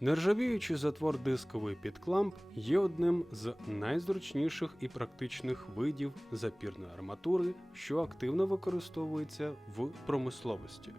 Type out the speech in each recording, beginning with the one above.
Нержавіючий затвор дисковий під кламп є одним з найзручніших і практичних видів запірної арматури, що активно використовується в промисловості.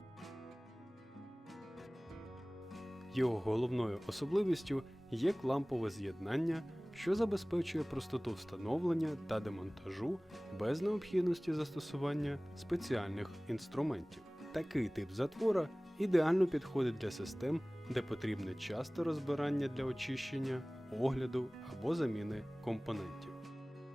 Його головною особливістю є клампове з'єднання, що забезпечує простоту встановлення та демонтажу без необхідності застосування спеціальних інструментів. Такий тип затвора ідеально підходить для систем, де потрібне часте розбирання для очищення, огляду або заміни компонентів.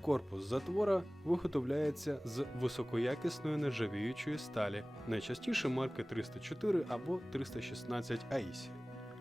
Корпус затвора виготовляється з високоякісної нержавіючої сталі, найчастіше марки 304 або 316 AISI,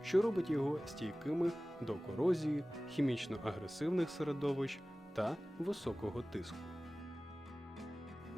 що робить його стійкими до корозії, хімічно агресивних середовищ та високого тиску.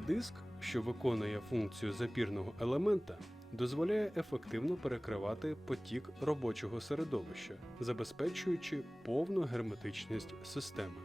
Диск, що виконує функцію запірного елемента, дозволяє ефективно перекривати потік робочого середовища, забезпечуючи повну герметичність системи.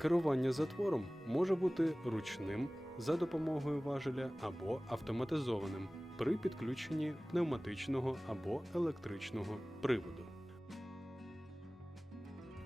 Керування затвором може бути ручним за допомогою важеля або автоматизованим при підключенні пневматичного або електричного приводу.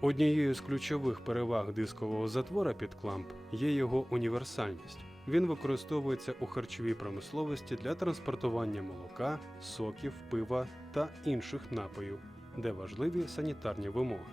Однією з ключових переваг дискового затвора під кламп є його універсальність. Він використовується у харчовій промисловості для транспортування молока, соків, пива та інших напоїв, де важливі санітарні вимоги.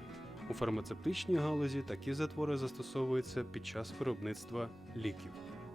У фармацевтичній галузі такі затвори застосовуються під час виробництва ліків,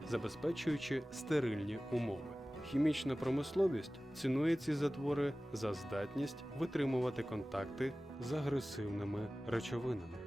забезпечуючи стерильні умови. Хімічна промисловість цінує ці затвори за здатність витримувати контакти з агресивними речовинами.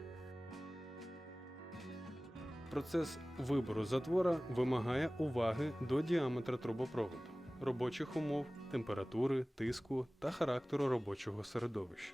Процес вибору затвора вимагає уваги до діаметра трубопроводу, робочих умов, температури, тиску та характеру робочого середовища.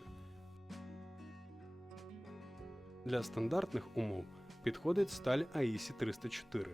Для стандартних умов підходить сталь AISI 304,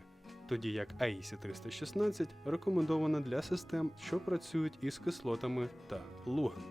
тоді як AISI 316 рекомендована для систем, що працюють із кислотами та лугом.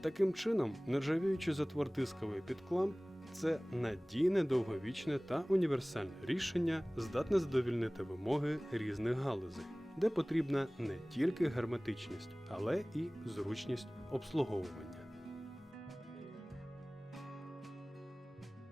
Таким чином, нержавіючий затвор дисковий під кламп це надійне, довговічне та універсальне рішення, здатне задовільнити вимоги різних галузей, де потрібна не тільки герметичність, але і зручність обслуговування.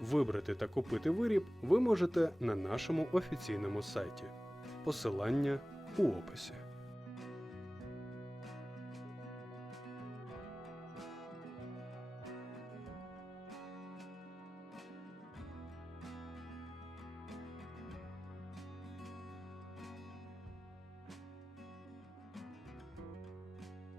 Вибрати та купити виріб ви можете на нашому офіційному сайті. Посилання у описі.